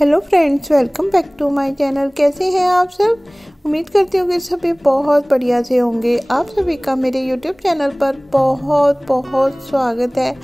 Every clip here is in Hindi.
Hello friends welcome back to my channel कैसे हैं आप सब? उम्मीद करती हूँ कि सभी बहुत बढ़िया से होंगे। आप सभी का मेरे यूट्यूब चैनल पर बहुत बहुत स्वागत है।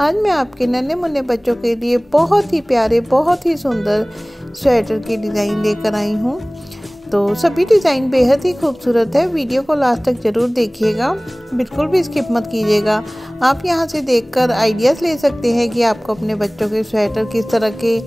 आज मैं आपके नन्हे मुन्ने बच्चों के लिए बहुत ही प्यारे, बहुत ही सुंदर स्वेटर की डिज़ाइन लेकर आई हूँ। तो सभी डिज़ाइन बेहद ही खूबसूरत है। वीडियो को लास्ट तक ज़रूर देखिएगा। बिल्कुल भी स्किप मत कीजिएगा। आप यहाँ से देखकर आइडियाज़ ले सकते हैं कि आपको अपने बच्चों के स्वेटर किस तरह के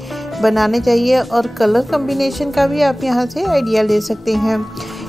बनाने चाहिए और कलर कम्बिनेशन का भी आप यहाँ से आइडिया ले सकते हैं।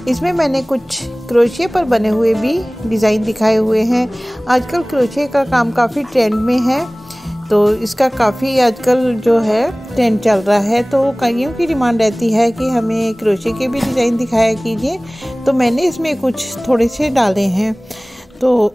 इसमें मैंने कुछ क्रोशिया पर बने हुए भी डिज़ाइन दिखाए हुए हैं। आजकल क्रोशिया का काम काफ़ी ट्रेंड में है। तो इसका काफ़ी आजकल जो है ट्रेंड चल रहा है तो कईयों की डिमांड रहती है कि हमें क्रोशे के भी डिज़ाइन दिखाया कीजिए। तो मैंने इसमें कुछ थोड़े से डाले हैं। तो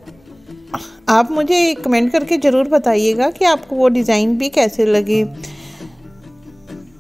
आप मुझे कमेंट करके ज़रूर बताइएगा कि आपको वो डिज़ाइन भी कैसे लगे।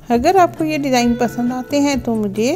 अगर आपको ये डिज़ाइन पसंद आते हैं तो मुझे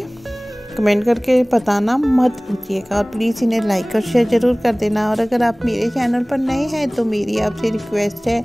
कमेंट करके बताना मत भूलिएगा और प्लीज़ इन्हें लाइक और शेयर ज़रूर कर देना। और अगर आप मेरे चैनल पर नए हैं तो मेरी आपसे रिक्वेस्ट है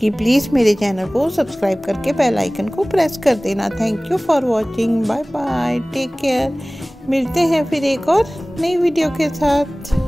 कि प्लीज़ मेरे चैनल को सब्सक्राइब करके बेल आइकन को प्रेस कर देना. Thank you for watching bye bye take care मिलते हैं फिर एक और नई वीडियो के साथ.